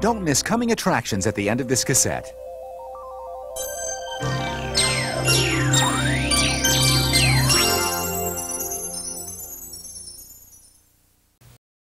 Don't miss coming attractions at the end of this cassette.